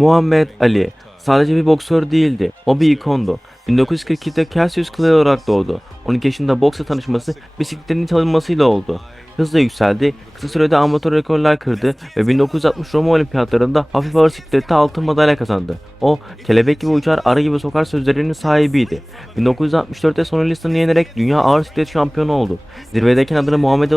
Muhammed Ali sadece bir boksör değildi, o bir ikondu. 1942'de Cassius Clay olarak doğdu. 12 yaşında boksla tanışması bisikletlerin çalınmasıyla oldu. Hızla yükseldi, kısa sürede amatör rekorlar kırdı ve 1960 Roma Olimpiyatlarında hafif ağır siklette altın madalya kazandı. O, kelebek gibi uçar, arı gibi sokar sözlerinin sahibiydi. 1964'te Sonny Liston'u yenerek dünya ağır siklet şampiyonu oldu. Zirvedeyken adını Muhammed Ali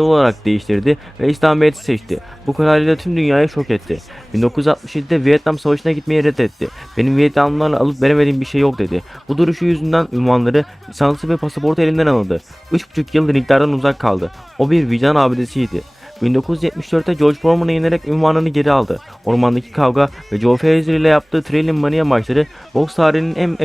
olarak değiştirdi ve İslamiyet'i seçti. Bu kararıyla tüm dünyayı şok etti. 1967'de Vietnam Savaşı'na gitmeyi reddetti. Benim Vietnamlılarla alıp veremediğim bir şey yok dedi. Bu duruşu yüzünden ünvanları, lisansı ve pasaportu elinden alındı. 3,5 yıl ringlerden uzak kaldı. O bir vicdan abidesiydi. 1974'te George Foreman'ı yenerek ünvanını geri aldı. Ormandaki kavga ve Joe Frazier ile yaptığı Trillion Mania maçları boks tarihinin en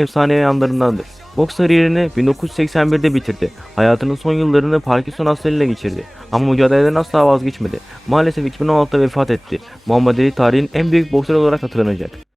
efsanevi yanlarındandır. Boks kariyerini 1981'de bitirdi. Hayatının son yıllarını Parkinson hastalığıyla geçirdi. Ama mücadeleden asla vazgeçmedi. Maalesef 2016'da vefat etti. Muhammed Ali tarihin en büyük boksör olarak hatırlanacak.